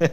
Oh,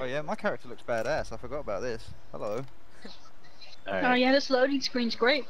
Oh yeah, my character looks badass. I forgot about this. Hello. Oh yeah, this loading screen's great.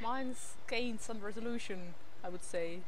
mine's gained some resolution, I would say.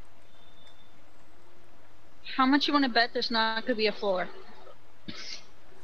How much you want to bet there's not gonna be a floor?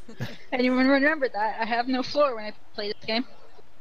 Anyone remember that? I have no floor when I play this game.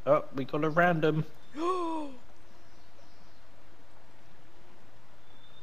Oh, we got a random.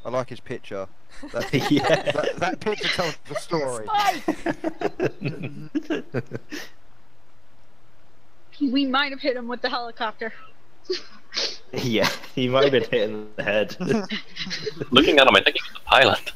I like his picture. That, yeah. that, that picture tells the story. We might have hit him with the helicopter. yeah, he might have been hit in the head. Looking at him, I think he's the pilot.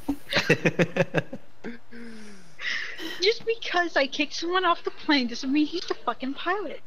Just because I kicked someone off the plane doesn't mean he's the fucking pilot.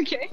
okay?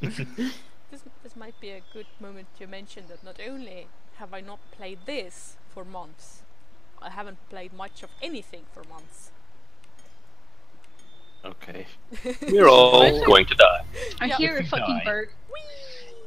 This, this might be a good moment to mention that not only have I not played this for months, I haven't played much of anything for months. okay. We're all going to die. I Yeah. hear a fucking die. bird.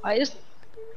I just.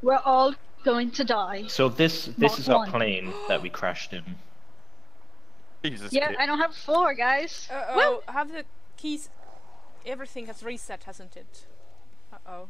We're all going to die. So this this Mark is our plane that we crashed in. Jesus. Yeah, kid. I don't have a floor, guys. Uh oh, have the keys. Everything has reset, hasn't it? Uh oh.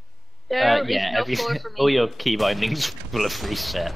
There Uh, is yeah, no every, floor for me. all your key bindings will have reset.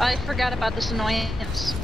I forgot about this annoyance.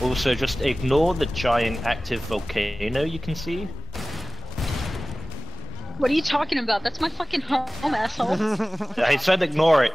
Also, just ignore the giant active volcano you can see. What are you talking about? That's my fucking home, asshole. I said ignore it.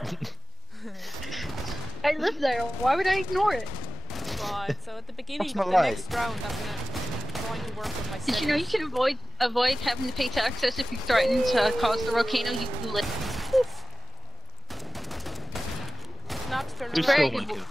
I live there. Why would I ignore it? Right, so at the beginning of the life? next round, I'm gonna try to work with my Did you know you can avoid avoid having to pay taxes if you threaten to cause the volcano you live? Napster Who's Very still good. working?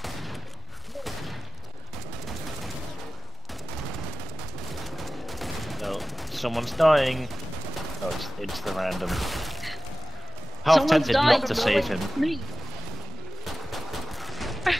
No, someone's dying. Oh, it's, it's the random. Half Someone's tempted not to save him. Me.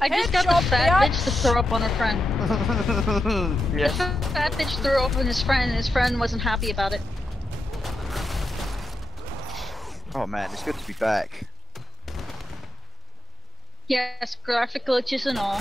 I just got Headshot, the fat bitch. bitch to throw up on her friend. yes. The fat bitch threw up on his friend, and his friend wasn't happy about it. Oh man, it's good to be back. Yes, graphic glitches and all.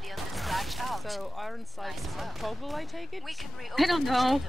Clear this batch out. So iron sights Nice on work. toggle, I take it. we can reopen I don't know.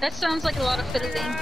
That sounds like a lot of fiddling.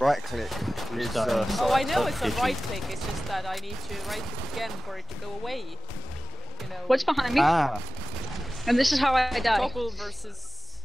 Right click is uh, Oh, I know it's a right click. It's just that I need to right click again for it to go away. You know. What's behind me? ah. And this is how I die. toggle versus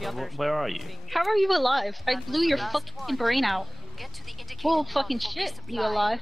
the other? Where are you? thing? How are you alive? I blew your fucking brain out. Get to the indicated fucking shit, you resupply. alive.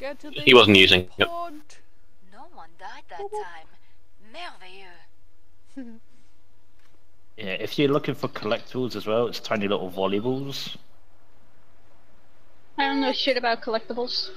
Get to the He wasn't using it. No one died that time. Merveilleux. Yeah, if you're looking for collectibles as well, it's tiny little volleyballs. I don't know shit about collectibles.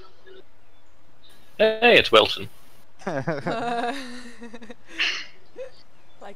Hey, it's Wilson. like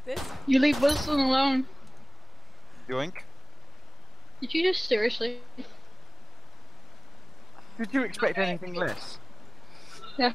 this. You leave Wilson alone. Yoink. Did you just seriously? Did you expect anything less? Yes.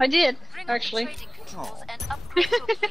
I did, Bring up the actually. Oh. and upgrade your gear.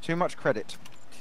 Too much credit.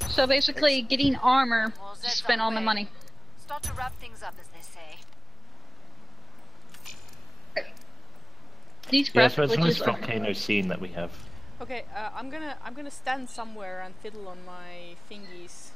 So basically, getting armor Well, to spend all my money. Start to wrap things up, as they say. These Yeah, graphic so it's a nice glitches are... volcano scene that we have. Okay, uh, I'm gonna I'm gonna stand somewhere and fiddle on my fingies.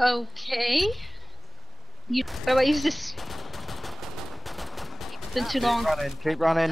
Okay. You. How about use this? Keep it Been too long. Running, keep running.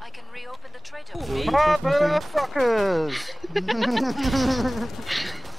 I can reopen the trader Ooh, Motherfuckers!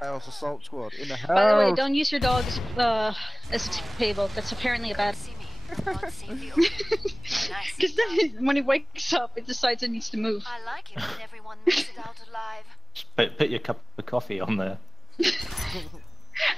House Assault Squad in the house. By the way, don't use your dog as, uh, as a table. That's apparently a bad. See me. Pod safely open. Nice. Because then, when he wakes up, it decides it needs to move. I like it when everyone makes it out alive. Just put, put your cup of coffee on there.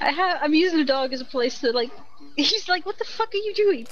I have. I'm using the dog as a place to like. He's like, "What the fuck are you doing?"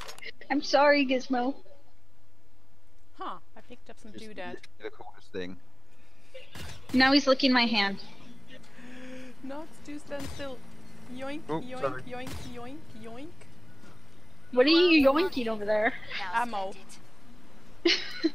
I'm sorry, Gizmo. Huh? I picked up some Just doodad. The coolest thing. Now he's licking my hand. Not to stand still. Yoink, Oh, yoink, sorry. yoink, yoink, yoink. What are you yoinking over there? Now Ammo.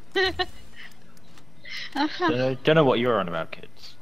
spend it. Don't don't know what you're on about, kids.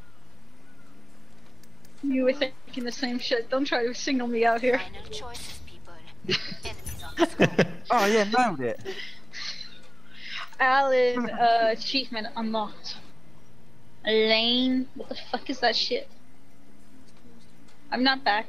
You were thinking the same shit. Don't try to signal me out here. Choices, people. Enemies on the scope. Oh yeah, nailed it. Alan, uh, achievement unlocked. Lane, what the fuck is that shit? I'm not back.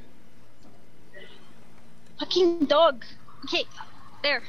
Fucking dog. Okay, there.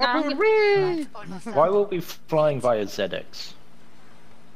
Now I'm gonna- Whee! Almost Why were we flying via ZX?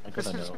I gotta know.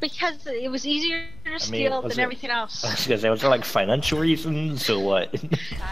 Because it was easier to mean, steal was than it- everything else. I was gonna say, was it like financial reasons or what?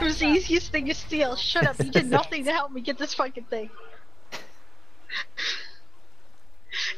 It was the easiest thing to steal. Shut up, you did nothing to help me get this fucking thing.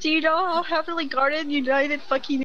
Do you know how heavily guarded United fucking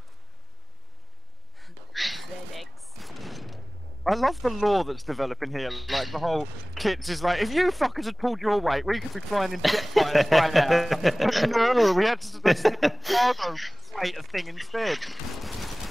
I love the law that's developing here. Like the whole kits is like, if you fuckers had pulled your weight, we could be flying in jet fighters by now. no, we had to let's do the cargo freight of thing instead.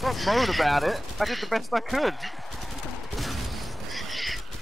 Not moan about it. I did the best I could.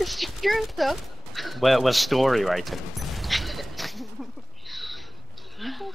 It's true though. we're, we're story writing. a.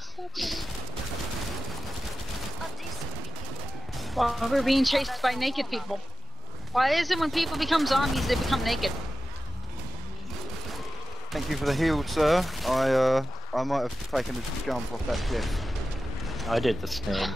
Well, we're being chased by naked people. Why is it when people become zombies, they become naked? Thank you for the heal, sir. I uh, I might have taken a jump off that cliff. I did the same.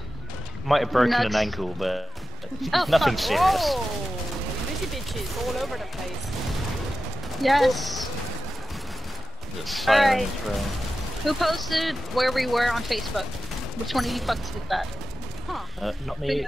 Might have broken Nuts. an ankle, but Oh, nothing fuck. serious. Whoa! Bitchy bitches all over the place. Yes. The sirens Alright. Who posted where we were on Facebook? Which one of you fucks did that? Huh. Uh, not me.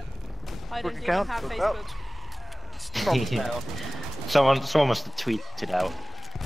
I Book don't even have Facebook. out. Now. Someone, someone must have tweeted out.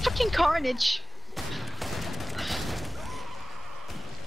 Fucking carnage.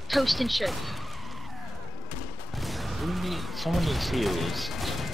Toast and shit. Who need, someone needs heals.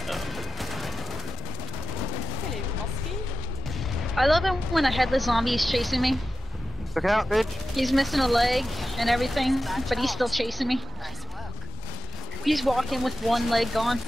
Oh, Hello, I love it when a headless zombie is chasing me. Look out, bitch. He's missing a leg and everything, but he's still chasing me. Nice work. He's walking with one leg gone.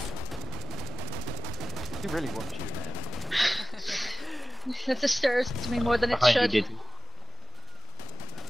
He really wants you, man. That disturbs me more than it behind you, should. did.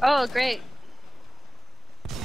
Oh, great.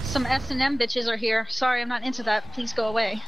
Some S&M bitches are here. Sorry, I'm not into that. Please go away.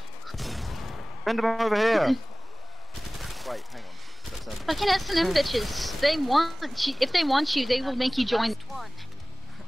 Send them over here. Wait, hang on. That's, um, Fucking S&M bitches. They want you. If they want you, they will make you join. One.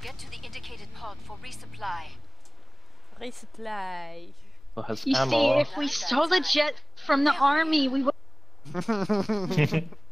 Get to the indicated pod for resupply. Resupply. Who has You see, if we stole the jet from the army, we would.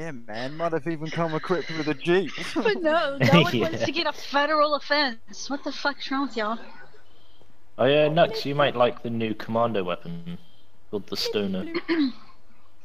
yeah, man. Might have even come equipped with a jeep. But no, no one Yeah. wants to get a federal offense. What the fuck's wrong with y'all? oh yeah, Knux, you might like the new commando weapon called the Stoner.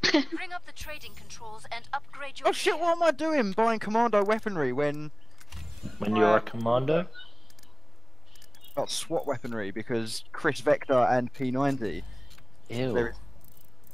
Bring up the trading controls and upgrade your oh shit! What am I doing? Buying commando weaponry when When you're a commando? not SWAT weaponry because Kriss Vector and P90 Ew. there is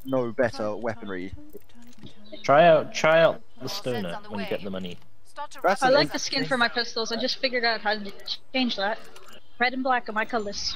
no better weaponry. Try out, try out the Stoner sets on the when you get the money. Start I like the skin for my pistols. I just figured out how to change that. Red and black are my colors.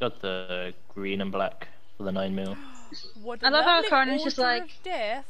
Got the green and black for the 9 mil. I love how lovely Carnage is order like- Death.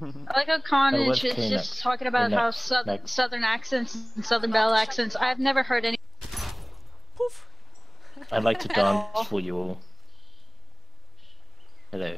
I like how Carnage what's oh, is K-Nex? just talking about how K-Nex, sou- next. southern accents and southern belle accents. I've never heard any. Poof. I'd like to dance for you all. Hello.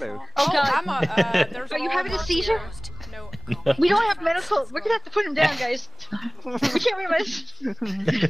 I will Hello. try. Oh, God. Emma, uh, there's Are you having a seizure? here. No. We don't have medical. We're gonna have to put him down, guys. we can't reminisce. we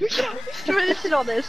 can't reminisce all this.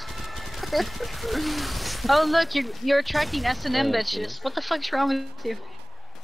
oh look, you're you're attracting S and M Yeah, bitches. What the fuck's wrong with you?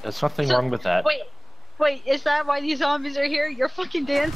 There's nothing So- wrong with that. Wait, wait, is that why these zombies are here? You're fucking dance.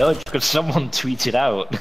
No, it's because someone tweeted out,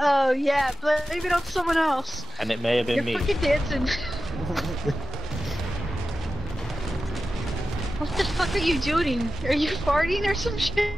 Oh yeah, blame it on someone else. and it may have been You're me. fucking dancing. what the fuck are you doing? Are you farting or some shit?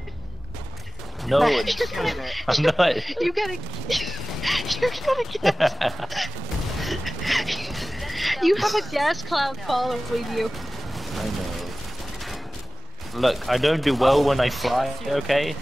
No, it's, gonna, I'm not. you gotta, you're gonna get. You have a gas cloud following you. I know. Look, I don't do well when I fly, okay?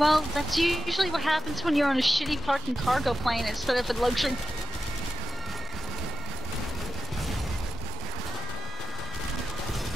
Sorry. Well, that's usually what happens when you're on a shitty fucking cargo plane instead of a luxury.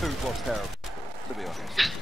Food was terrible, to be honest.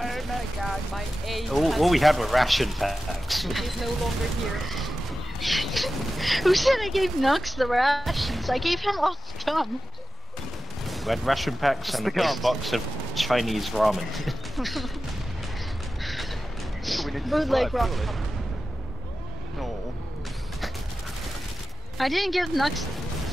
Oh my god, my aim All, all we had were ration packs. He's no longer here. Who said I gave Knux the rations? I gave him all the gum. We had ration packs and a the big gum. box of Chinese ramen. Bootleg survive, rock. No. I didn't give Knux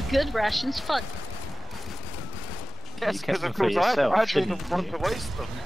good rations. Fuck. Yes, because of course I, yourself, I didn't didn't want you? to waste them.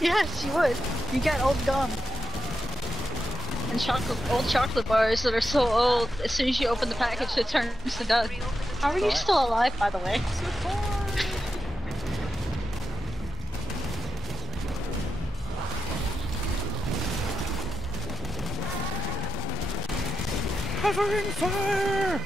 Yes, you would. You got old gum. And chocolate, old chocolate bars that are so old, as soon as you open the package, it turns to dust. How are you still alive, by the way? Covering fire!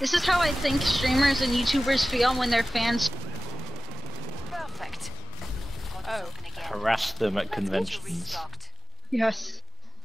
This is how I think streamers and YouTubers feel when their fans. Perfect. Oh. Harass them at Let's conventions. Yes.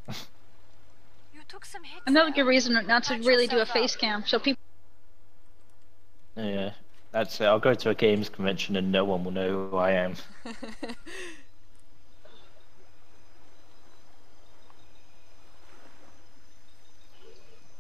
You took some hits. Another good reason not to really do a yourself face cam, so people. Yeah, that's it. I'll go to a games convention and no one will know who I am.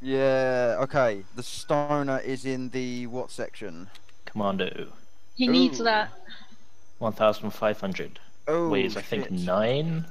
Yeah, okay. The stoner is in the what section? Commando. He needs that. 1,500. Oh, Weighs, I think, nine?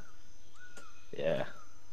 Yeah.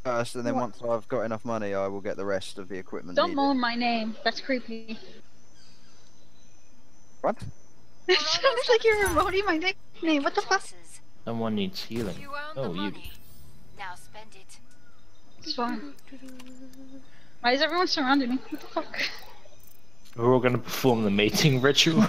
First, and then What? once I've got enough money, I will get the rest of the equipment. Don't needed. moan my name. That's creepy. What? It sounds like you're moaning my nickname. What the fuck? Choices. Someone needs healing. You Oh, you. money. Now spend it. It's fine. Why is everyone surrounding me? What the fuck? We're all gonna perform the mating ritual.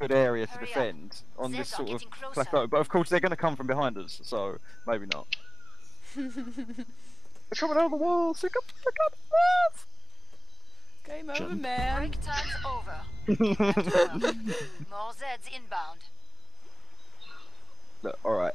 Good area to defend on this sort of plateau, but of course they're going to come from behind us, so maybe not. They're coming out of the walls. They're coming, they're Game over, Jump. man. Break time's over. More Zeds inbound. Look, all right.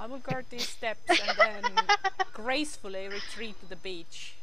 I will guard these steps and then gracefully retreat to the beach.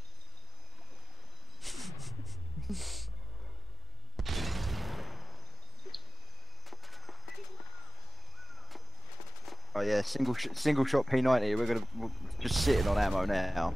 Oh yeah, single sh- single shot P90. We're gonna we're just sitting on ammo now.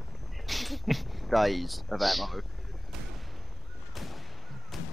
Days of ammo.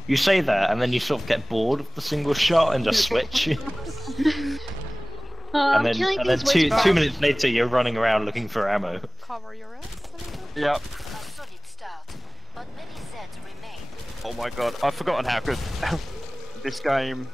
you say that, and then you sort of get bored of the single shot and just switch. Uh, and then, and then two, two minutes later, you're running around looking for ammo. Cover your ass. Yep. Start. But many Zeds remain. Oh my god, I've forgotten how good this game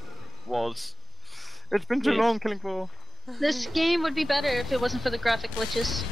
was. It's been too Yeah. long, Killing Floor. This game would be better if it wasn't for the graphic glitches.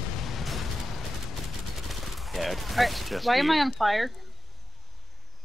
Yeah, Alright, it's just why am. I on fire?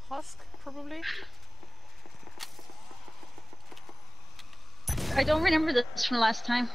Husk, probably. I don't remember this from last time.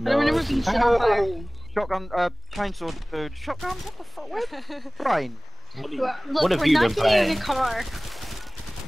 I don't remember being set on fire. Shotgun, uh, chainsaw dude. Shotgun? What the fuck? Where? Brain. What, do you- Well, Look, what have we're you not been getting playing? in a car.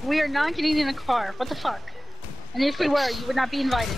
We are not getting in a car. What the fuck? And if we were, you would not be invited.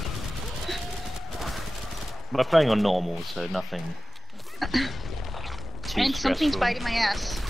But I'm playing on normal, so nothing. too and something's biting my ass.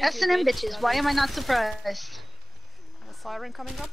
S and M bitches. Why am I not surprised? A siren coming up.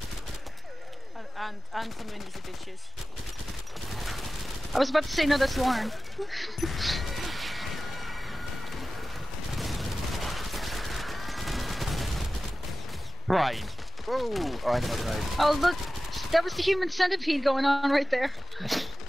And, and, and some invisible bitches. I was about to say no. That's Lauren. Brain. Oh, I know, I know. Oh look, that was the human centipede going on right there.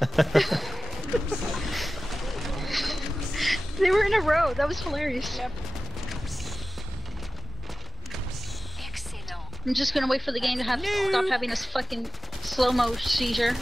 They were in a row. That was hilarious. Yep. I'm just gonna wait for the game to have stop having this fucking slow mo seizure.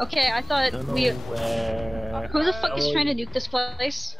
Okay, I thought Don't we. where. Who the fuck is trying to nuke this place?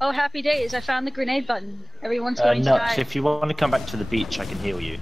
Oh, happy days! I found the grenade button. Everyone's Uh, going to Knux, die. if you want to come back to the beach, I can heal you.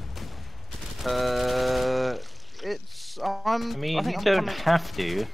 Uh, it's. I'm. I mean, think you I'm don't coming, have to.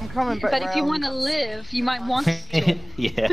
I'm coming back But if you want to live, you might want to. yeah.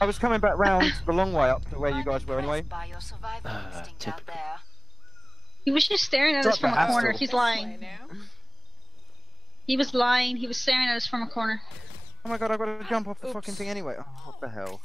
I was coming back round the long way up to where you guys were anyway. impressed By your survival instinct out typical. He was just staring at us from the a corner. hassle. He's lying. He was lying. He was staring at us from a corner. Oh my god, I've gotta jump off the Oops. fucking thing anyway. Oh, what the hell?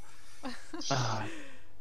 Ah,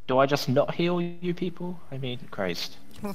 do I just not heal you people? I mean, Christ.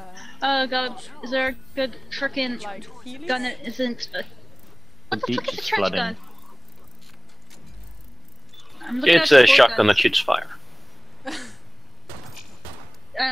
Uh, Oh god, is there a good frickin' like gun that isn't. Uh, The what the fuck beach is a is trench flooding. gun? I'm It's a support shotgun that shoots fire. I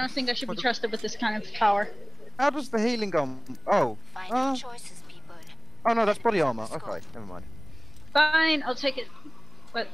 don't think I should be trusted with this kind of power. How does the healing go? Oh, uh, choices, people. oh no, that's body armor. Okay, never mind. Fine, I'll take it. But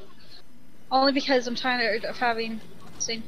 only because I'm tired of having the same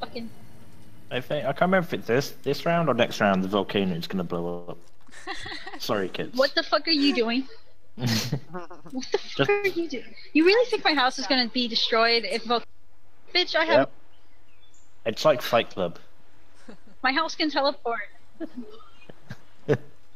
fucking. I think I can't remember if it's this this round or next round. The volcano is gonna blow up. Sorry, kids. What the fuck are you doing? What the fuck Just- are you doing? You really think my house is gonna be destroyed if Vol- Bitch, I have Yep. It's like Fight Club. my house can teleport.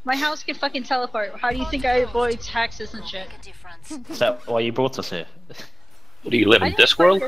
My house can fucking teleport. How do you think I avoid taxes and shit? Make. Is that why you brought us here? What do you live in didn't this world?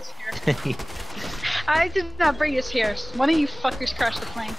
I did not bring this here. One of you fuckers crashed the plane.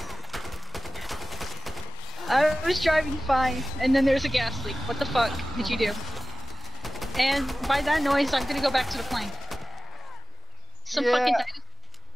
I was driving fine, and then there's a gas leak. What the fuck did you do? And by that noise, I'm gonna go back to the plane. Some Yeah. fucking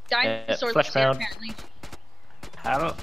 di- dinosaur lives here, apparently. How?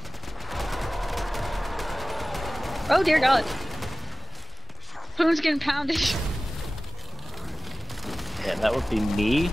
Oh dear god. Who's getting pounded? Yeah, that would be me.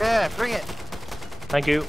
Yeah, bring it. Thank you.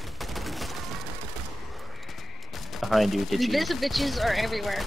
Behind you, did you? Invisibitches are everywhere.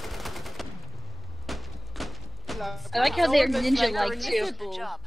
Like, I like how they're ninja-like, too. The invisible. job.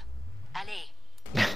Allez.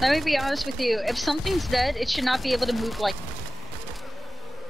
Let me be honest with you. If something's dead, it should not be able to move like.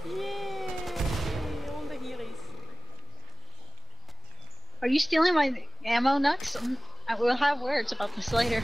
Yay! All the healies. Are you stealing my ammo, Knux? Um, I will have words about this later.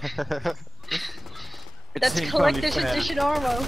That's seems only collector's edition ammo.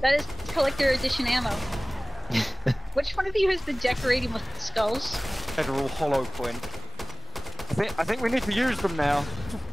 That is collector edition ammo. Which one of you has been decorating with skulls? Federal hollow point. I think, I think we need to use them now.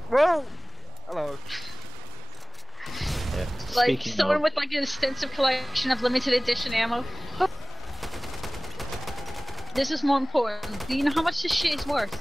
Well, hello. Yeah. Like Speaking someone of, with like an extensive collection of limited edition ammo. This is more important. Do you know how much this shit is worth?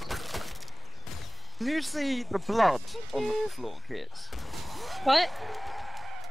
Can you see the blood on the floor, kids? What?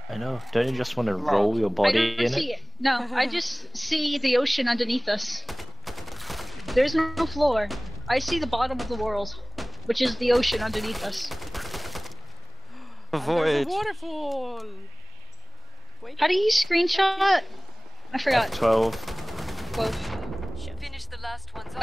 I know. Don't you just want to blood. roll your body in it? it? No, I just see the ocean underneath us. There's no floor. I see the bottom of the world, which is the ocean underneath us. The waterfall. Wait. How do you screenshot? I forgot. F12. 12.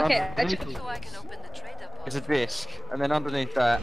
Okay, I Underneath took- it so I can open the trader It's a disc, and then underneath that,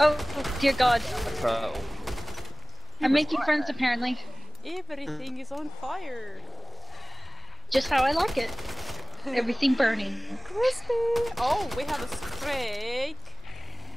Oh, dear God. a turtle. I'm making friends apparently. Everything is on fire. Just how I like it. Everything burning. Crispy. Oh, we have a streak.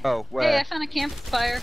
Oh, Hey. I found a campfire.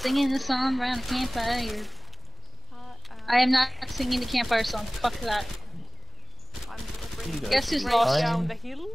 Singing the song around a campfire. Uh, uh, I am not singing the campfire song. Fuck that. I'm gonna bring You the Guess who's streak lost? down the hill.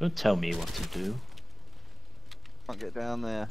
Don't tell me what to do. Can't get down there.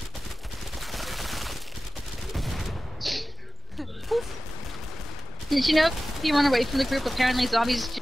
Did you know if you run away from the group, apparently zombies.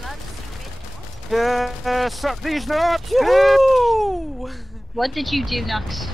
Glad to see you made it. Yeah, suck these nuts! What did you do, Knux?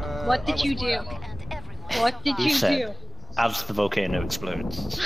Uh, What did you do? there. And everyone What did You you do? As the volcano explodes.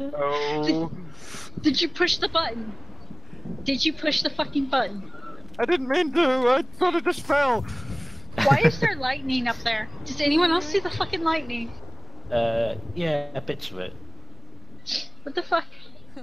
Oh, Did you push the button? Did you push the fucking button? I didn't mean to. I thought it just fell. Why is there lightning up there? Does anyone else see the fucking lightning? uh, yeah, bits of it. What the fuck?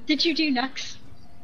Did you do, Knux?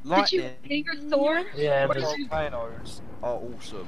Did you Lightning. finger Thor? Yeah, What there's- is it? Volcanoes are awesome.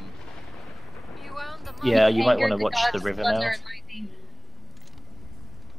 You the. Yeah, you might want to watch the of river thunder now.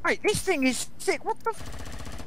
And. Wait, this thing is sick. What the f-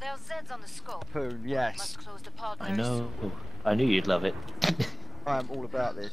There's Zeds on the scope. Poon, yes. close the pod I know. I knew you'd love it. I am all about this.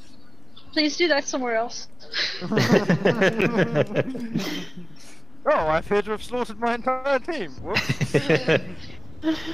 Please do that somewhere else. oh, I appear to have slaughtered my entire team.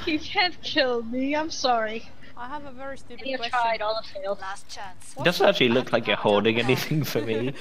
You can't kill me, I'm sorry. I have a very stupid Many have question. tried, all have failed. Last chance. It doesn't actually look like you're holding anything for me.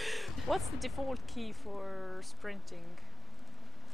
What's the default key for sprinting?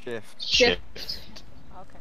Shift. Shift. Okay.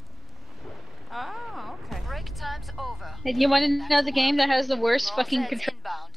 Ah, okay. Break time's over. And you want to know the game that has the worst All fucking control? inbound.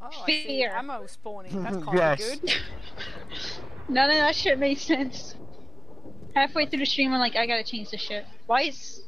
Oh, I see Fear. ammo spawning. That can't Yes. be good. None of that shit made sense. Halfway through the stream, I'm like, I gotta change this shit. Why is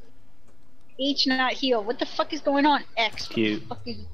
H not heal? What the fuck is going on? X. What Q. the fuck is-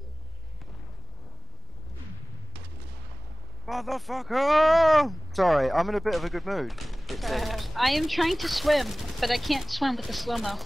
Motherfucker! Sorry, I'm in a bit of a good mood. It seems. I am trying to swim, but I can't swim with the slow mo.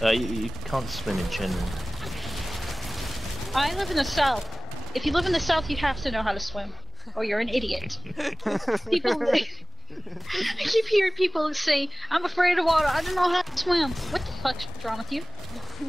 Uh, you, you can't swim in general. I live in the south. If you live in the south, you have to know how to swim, or you're an idiot. People, I keep hearing people say, "I'm afraid of water. I don't know how to swim." What the fuck's wrong with you?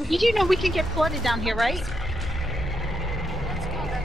You do know we can get flooded down here, right?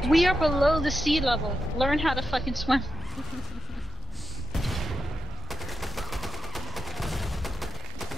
Let's call that We are below the sea level. Learn how to fucking swim.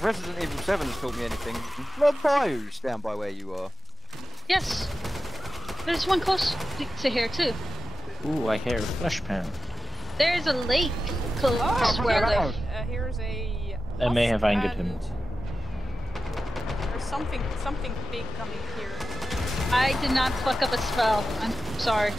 Resident Evil 7 has taught me anything. Love bios down by where you are. Yes. There's one close to- to here too. Ooh, I hear a flesh pound. There's a lake close Oh, where I live. uh, here's a. That may have angered him. There's something, something big coming here. I did not fuck up a spell. I'm sorry.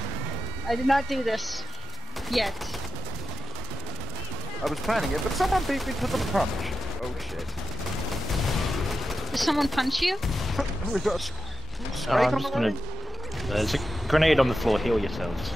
I did not do this. Yet. I was planning it, but someone beat me to the punch. Oh shit. Did someone punch you? we got a s- Oh, I'm on just the gonna. way? There's a grenade on the floor. Heal yourselves.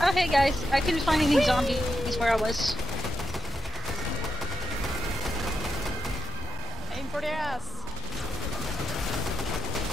Oh hey guys, I couldn't find any zombies where I was. Aim for the ass.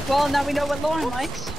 Well, now we know what Lauren likes.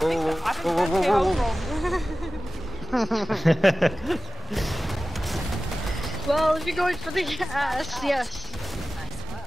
Whoa, whoa, I think whoa, whoa, that whoa, came whoa, wrong. Well, if you're going for the ass, yes. nice work.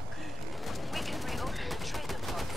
We can reopen the trader pods.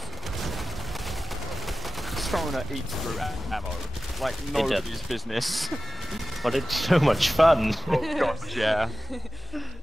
Sona eats through ammo. Like does. nobody's business. but it's so much fun. oh gosh, yeah.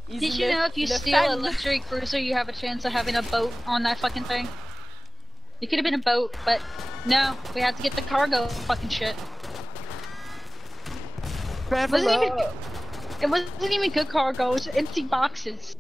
Is Did you know if you le steal a luxury cruiser, you have a chance of having a boat on that fucking thing? It could have been a boat, but no, we had to get the cargo fucking shit. Bevel Wasn't even, it wasn't even good cargo, it was empty boxes.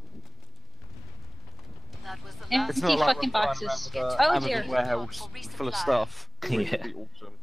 That was the And- last It's not like fucking boxes. around Oh, Amazon dear. warehouse full of stuff. Yeah. Would be awesome.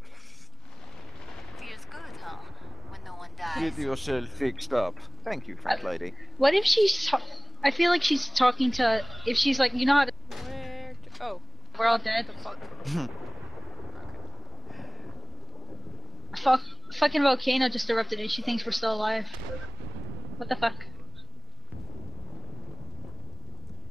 feels good, huh? When no one Get yourself fixed up. Thank you, Fat uh, Lady. What if she's ta- I feel like she's talking to, if she's like, you know how to, Where to- oh, we're all dead. the fuck. Fuck, fucking volcano just erupted and she thinks we're still alive. What the fuck?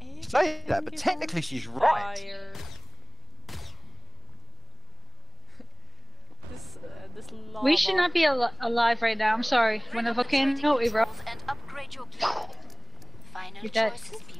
And Say that, but technically she's right. fire. This, lava. We should not be al- alive right now, I'm sorry. When a Bring up the volcano erupts, And upgrade your. Final You're dead. choices, people.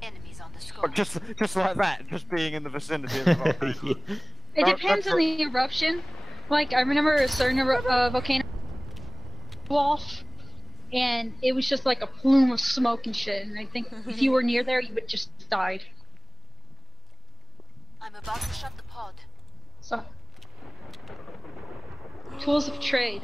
Enemies on the But score. just, just like that, just being in the vicinity of the volcano. It That- depends that's on the eruption. Like I remember a certain eru- uh, volcano blew off, and it was just like a plume of smoke and shit. And I think if you were near there, you would just died. I'm about to shut the pod. So, tools of trade.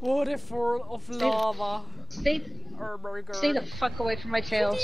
Waterfall of lava. Stay, Or stay the fuck away from my tails.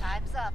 Time's up.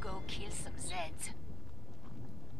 Go kill some Zeds.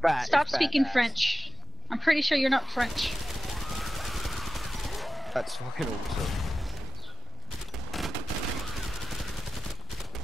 That is Stop speaking badass. French. I'm pretty sure you're not French. That's fucking awesome.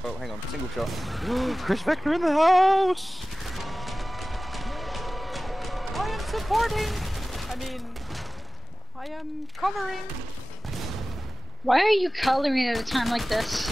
Oh, hang on, single shot. Kriss Vector in the house! I am supporting. I mean, I am covering. Why are you coloring at a time like this?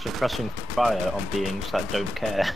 Suppressing fire on beings that don't care.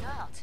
Start.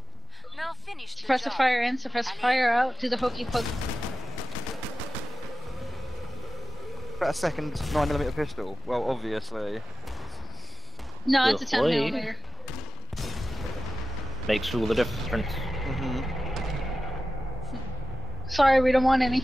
Now finish the Suppress the fire in, suppress the fire out, do the hokey poke. About a second 9mm pistol. Well, obviously. No, it's a 10 Boy. millimeter. Makes all the difference. hmm Sorry, we don't want any.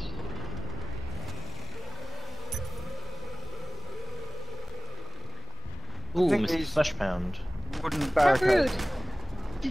Ooh, think Mr. these- Flesh Pound. Wooden How rude.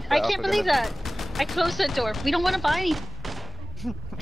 I up can't believe that. I closed that door. We don't want to buy any.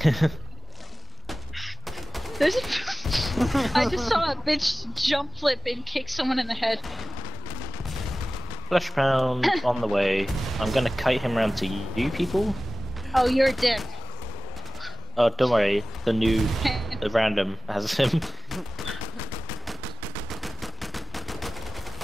There's I just saw a bitch jump flip and kick someone in the head. Flesh pound on the way. I'm gonna kite him around to you people. Oh, you're a dick. Oh, don't worry. The new, the random has him. He's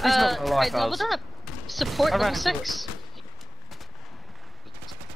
not Uh, gonna like I leveled us. up. Support I ran level into six.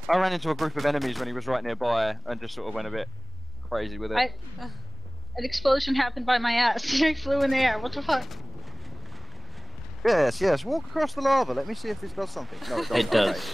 I ran into a group of enemies when he was right nearby and just sort of went a bit crazy with it. I, an explosion happened by my ass. I flew in the air. What the fuck? Yes, yes. Walk across the lava. Let me see if this does something. No, it doesn't. It does. Okay.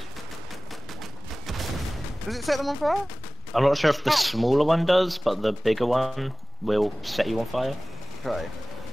Does it set them on fire? I'm not sure if the oh. smaller one does, but the bigger one will set you on fire. Okay.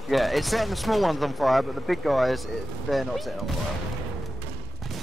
Yeah, it's setting the small ones on fire, but the big guys, it, they're not setting on fire.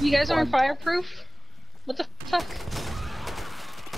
You guys aren't fireproof? What the fuck?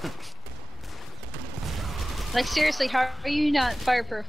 like seriously, how are you not fireproof?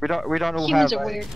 We don't, we don't all Humans have are a weird.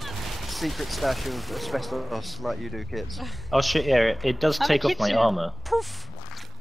secret stash of asbestos like you do, kids. Oh shit, yeah, it, it does I'm take off my kitten. armor. Poof!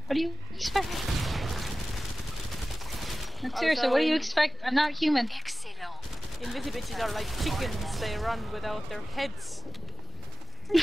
What do you expect? Like, seriously, what do you expect? I'm not human. Excellent. Invisibitches are like chickens, they run without their heads.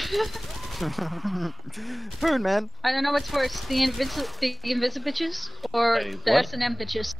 Poon, man. I don't know what's worse, the invisi the invisibitches or Hey, the what? S and M bitches.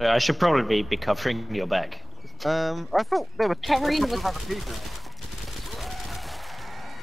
Uh, I should probably be covering your back. Um, I thought they were Covering with- other people.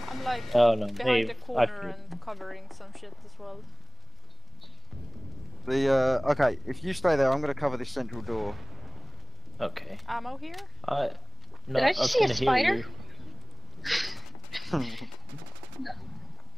I'm like Oh no, behind Dave, the I corner and covering some shit as well. The uh, okay, if you stay there, I'm gonna cover this central door. Okay. Ammo here? I. No, Did I was just see a spider? you.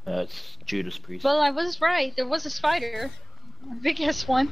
Uh, it's Judas Priest. Well, I was right. There was a spider, a big ass one.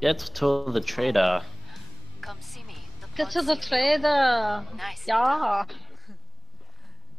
Get to the trader. Come see me. The Get to the trader. Nice. Yeah.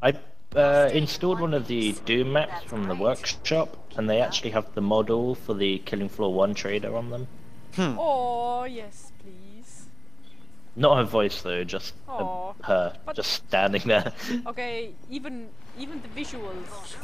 I uh, installed one of the Doom maps from the workshop, and they actually have the model for the Killing Floor 1 trader on them. Oh yes, please. Not her voice though, just uh, Aw. her, But- just standing there. Okay, even even the visuals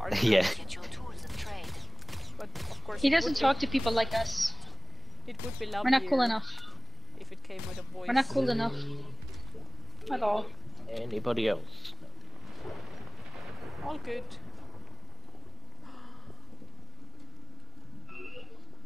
are yeah. Get your tools of trade. But of course He doesn't talk be, to people like us. It would be We're not cool enough. If it came with a voice. We're not cool enough. At all. Anybody else? All good.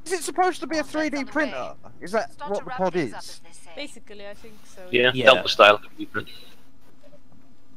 Is it supposed to be a Well, that's on 3D printer? Is that Start what the pod is? up, as they say. Basically, I think so. Yeah, Yeah. Delta style computer.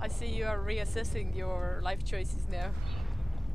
I see you are reassessing your life choices now.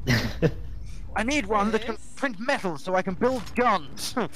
I need one that can print metal so I can build guns. Time's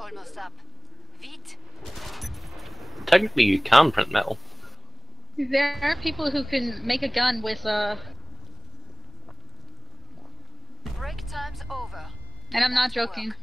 almost up. Vite. Technically, you can print metal. There are people who can make a gun with a. Break time's over. and I'm not Back to work. joking.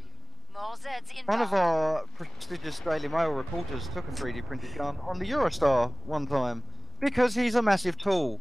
More Zeds inbound. one of our prestigious Daily Mail reporters took a 3D printed gun on the Eurostar one time because he's a massive tool.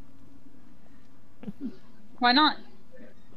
Why not?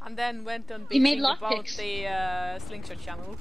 And then went on He made bitching about lockpicks. the uh, slingshot channel.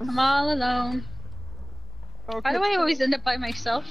I'm all alone. Oh, Why do. I always end up by myself?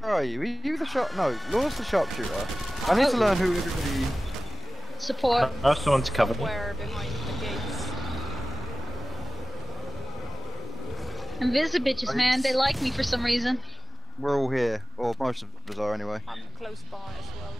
Where are you? Are you the shot? No, Law's the sharpshooter. I need to learn who everybody. Support. I have someone to cover me. Somewhere behind the gates. Invisibitches, man. They like me for some reason. We're all here, or most of us are anyway. I'm close by as well.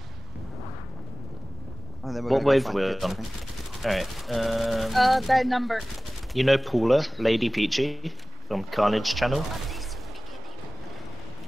And then we're What gonna wave find we're kids, I on? Alright, um, Uh, that number. you know Paula, Lady Peachy, from Carnage channel?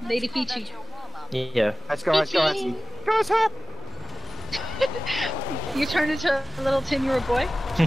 At least beginning. Lady Let's call Peachy. Yeah. Let's go, let's go, let's Peachy. Guys, help! You turned into a little 10 year old boy?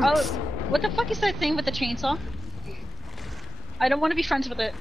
oh, what the fuck is that thing with the chainsaw? I don't want to be friends with it.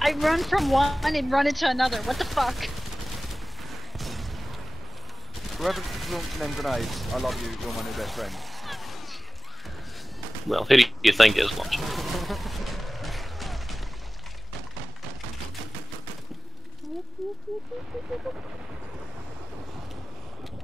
I run from one and run into another. What the fuck? Whoever launching them grenades, I love you, you're my new best friend. Well, who do you think is launching?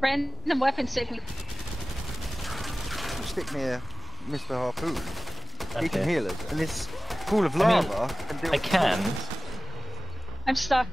Random weapon saved me. Stick near Mr. Harpoon. He can Okay. heal us, and this pool of I mean, lava. deal I with can. I'm stuck.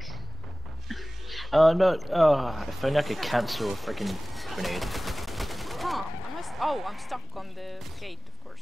Oh no! Oh, if only I could cancel a freaking grenade. Huh, I st- oh, I'm stuck on the gate, of course.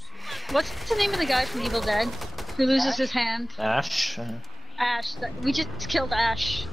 What's the name of the guy from Evil Dead who loses his hand? Ash. uh, Ash. That, we just killed Ash.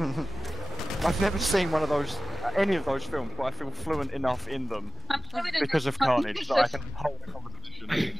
I've never seen one of those, uh, any of those films, but I feel fluent enough in them I'm fluent in- because of Carnage that I can hold a conversation.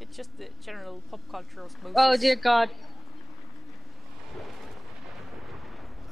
It's just the general pop culture osmosis. Oh dear God.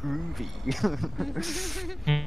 Groovy.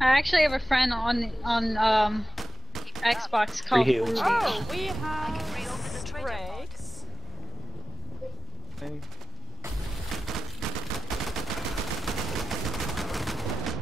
I actually have a friend on on um Xbox called heals. Ruby. Oh, we have reopen the trader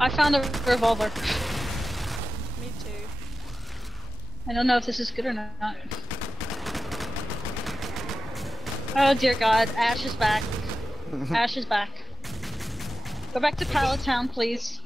I found a revolver. Me too. I don't know if this is good or not. Oh dear God, Ash is back. Ash is back. Go back to Pallet Town, please.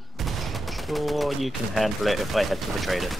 Sure, you can handle it if I head to the trader.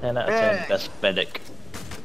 10 out of 10, Yeah. best medic.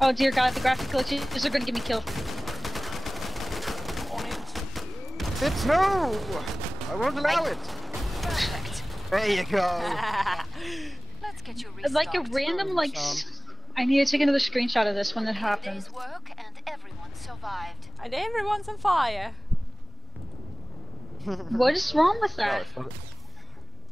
Oh dear God, the graphic glitches are gonna get me killed. On it. It's no! I won't allow it! Perfect. There you go! Let's get you It's like a random like. I need to take another screenshot of this when it happened. Day's work and everyone survived. and everyone's on fire. What is wrong with No, that? it's not-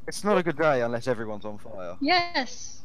It's not a good day unless everyone's on fire. Yes.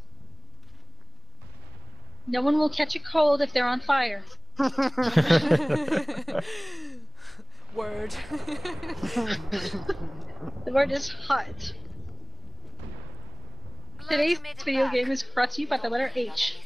No one will catch a cold if they're on fire. Word. The word is hot. Today's you video back. game is brought to you by the letter Didn't H.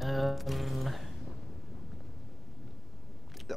Um,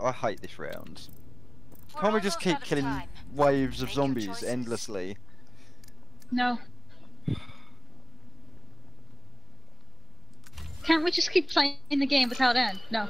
I hate this round. We're Can't we just keep killing time. waves of Make zombies endlessly? No. Can't we just keep playing the game without end? No.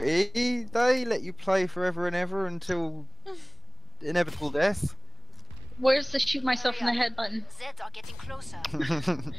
Eh, They let you play forever and ever until inevitable death. Where's the shoot myself in the head button? Zeds are getting closer.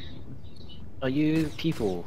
are you people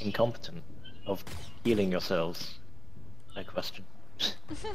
incompetent of healing yourselves? No question.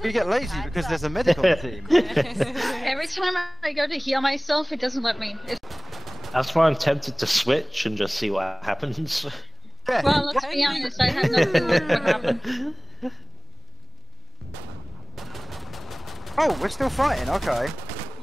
you get lazy because there's a medical team. Every time I go to heal myself, it doesn't let me. It's, That's why I'm tempted to switch and just see what happens. Well, let's be honest, I have no clue what happened. Oh, we're still fighting. Okay.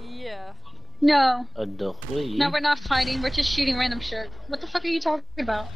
yeah. No. Adoré. No, we're not fighting. We're just shooting random shit. What the fuck are you talking about?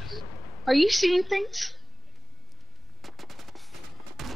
Are you seeing things?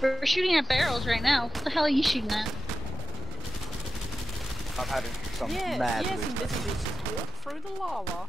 We're shooting at barrels right now. What the hell are you shooting at? I'm having some Yeah, mad yes, loot. invisible. Just walk through the lava.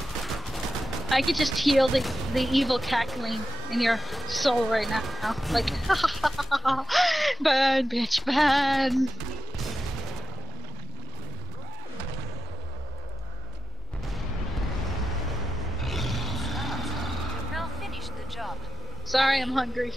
Nice I could just heal the, the evil cackling in your soul right now. Like, bad bitch, bad. You've now finished the job. Sorry, I'm hungry.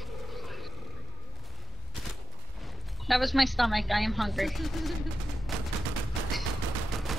That was my stomach. I am hungry.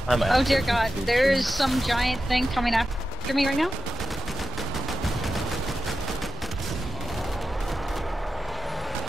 I'm Oh dear god, there is some giant thing coming after me right now.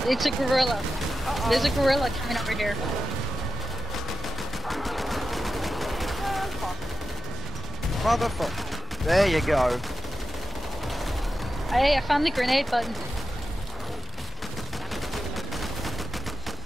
It's a gorilla. There's a gorilla coming over here. Motherfucker. There you go. Hey, I found the grenade button.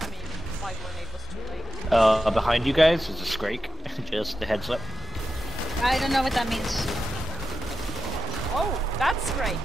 I mean, my grenade was too late. Uh, behind you guys is a Scrake. just a heads up. I don't know what that means. Oh, that's great.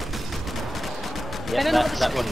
Yeah, don't that, that one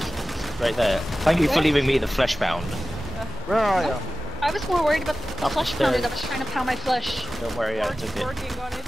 right there. Thank you for leaving me the Fleshpound. Uh, Where are you? I was more worried about the Up flesh pounded. I was trying to pound my flesh. Don't worry, I Work- took it. working on it.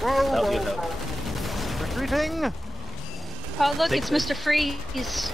Whoa, That'll whoa, low. whoa. Retreating. Oh look, Take it's this. Mr. Freeze.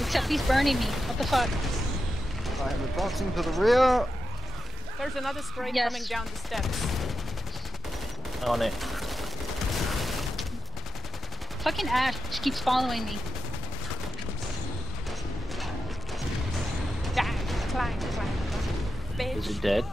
Except he's burning me. What the fuck? I am advancing to the rear. There's another spray Yes. coming down the steps. On it. Fucking Ash keeps following me. Dang, clang, clang. bitch. Is it dead?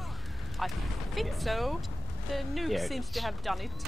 I think so. The nuke Yeah, seems to have done it.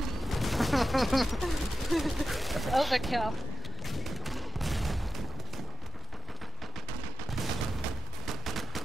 Overkill.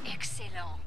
Excellent.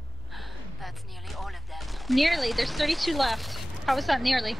That's nearly all of them. Nearly. There's 32 left. How is that nearly?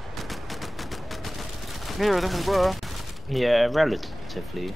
Nearer than we were. Yeah, relatively.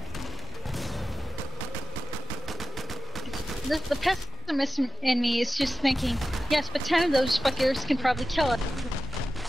The, the pessimist in me is just thinking, yes, but 10 of those fuckers can probably kill us.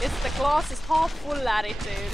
It's the glass is half full attitude.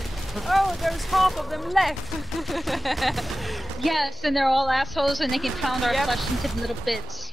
Oh, there's half of them left. Yes, and they're all assholes and they can pound our Yep. flesh into little bits.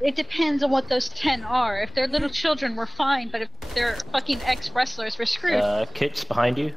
It depends on what those 10 are. If they're little children, we're fine, but if they're fucking ex wrestlers, we're screwed. Uh, kits behind you.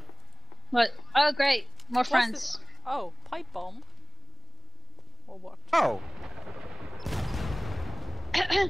What? Oh, great. More What's friends. oh, pipe bomb. Or what? Oh.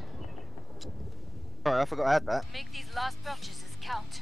Sorry, I forgot to add that. Make these last purchases count.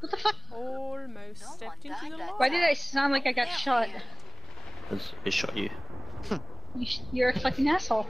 What the fuck? Almost No stepped into died the that. Why did I sound like I got There shot? we it shot you. You sh- You're a fucking asshole.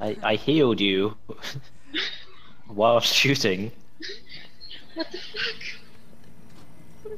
I, I healed you while shooting. What the fuck?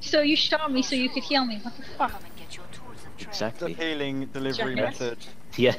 So you shot me so you could heal me. What the fuck? Come and get your tools of trade. The Exactly. healing delivery Jackass. method Yeah.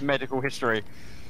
medical history.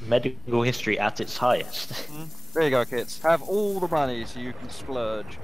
Medical history at its highest. Mm-hmm. There you go, kids. Have all the money so you can splurge.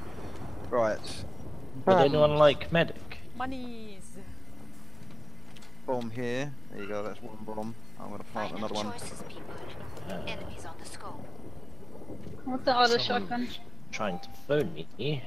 Right. Would Bomb. anyone like medic? Monies. Bomb here. There you go, that's one bomb. I'm gonna plant Final another one. choices, people. Enemies on the scope. What the auto someone shotgun? Trying to phone me.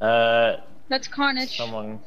Uh, That's carnage. someone.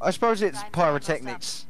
I suppose it's pyrotechnics.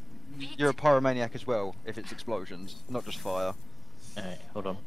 You're a pyromaniac as well, if it's explosions, not just fire. Alright, hold on.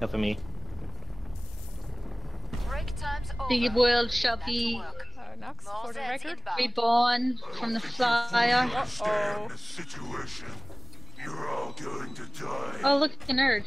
Helping me. Break time's over. The world shall be work. Uh, for the record. reborn from the fire. Uh-oh. the situation. You're all going to die. Oh, look, a nerd.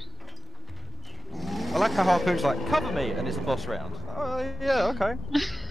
I like how Harpoon's like, cover me, and it's a boss round. Oh, yeah, okay.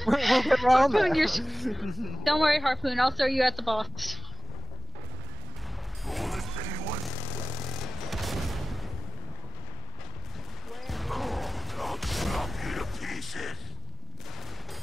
we'll, we'll get round Harpoon, there. you're Don't worry, Harpoon. I'll throw you at the boss.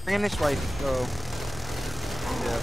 Bring him this way. Oh. Yeah.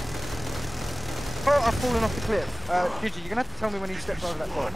Oh, I've fallen off the cliff. Uh, Gigi, you're gonna have to tell me when he steps over that bomb.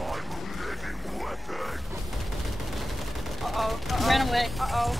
Uh-oh. He Uh-oh. ran away. Uh-oh.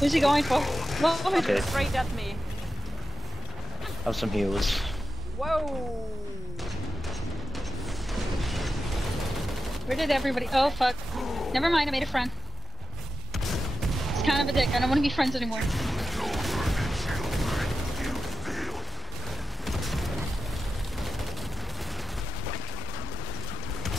Who's he going for? Whoa, Okay. Straight at me. I have some heals. Whoa. Where did everybody? Oh fuck. Never mind. I made a friend. It's kind of a dick. I don't want to be friends anymore.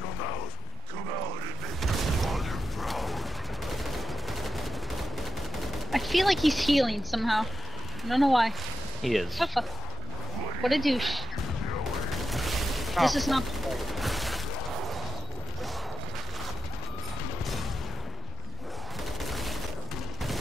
Come out. Come out and make your father proud. I feel like he's healing somehow. I don't know why. He is. Oh fuck. What a douche. Oh. This is not.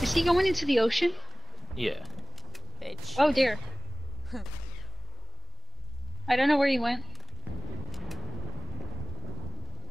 Is he going into the ocean? Yeah. Bitch. Oh dear. I don't know where he went.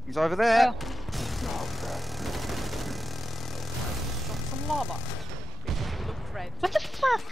He's over there. Oh, Shot some lava. Because you look red. what the fuck?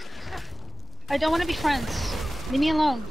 I don't want to be friends. Leave me alone.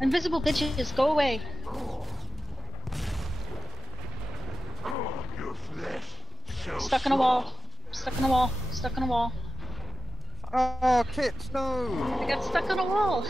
Invisible bitches, go away. Your flesh shall Stuck in a wall. Stuck in a wall. Stuck in a wall. Oh, Kit, no. I got stuck on a wall.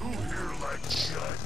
Who here likes blood?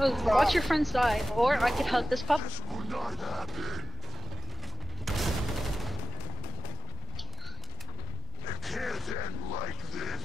Oh, watch your friends die, or I could hug this pup. This will not happen. It can't end like this.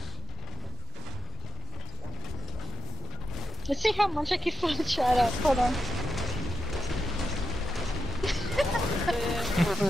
Let's see how much I can fill the chat up. Hold on.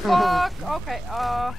Fuck. Okay. Uh.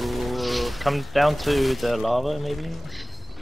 Ooh, come down to the lava, maybe?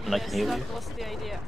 and I can heal that you. was the idea.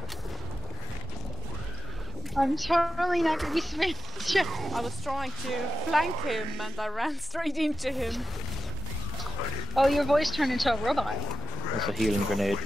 I'm totally not gonna be smashed. I was trying to flank him and I ran straight into him. Oh, your voice turned into a robot. That's a healing grenade.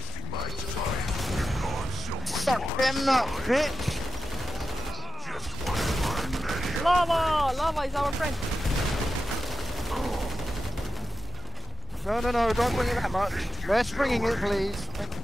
Suck them up, bitch! Lava! Lava is our friend. No, no, no, don't bring it that much. Less bringing it, please. Thank you.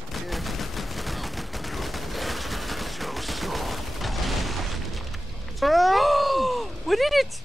Oh! we did it!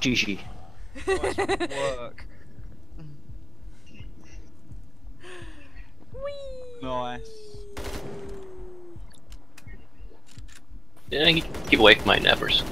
GG. Nice work. Nice. Yeah, you keep away from my nevers.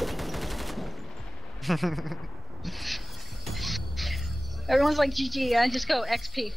Everyone's like GG, I just go XP.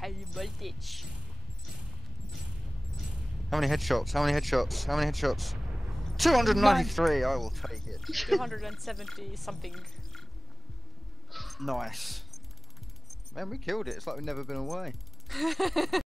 High voltage. How many headshots? How many headshots? How many headshots? 293, I will take it. 270 something. Nice. Man, we killed it. It's like we've never been away.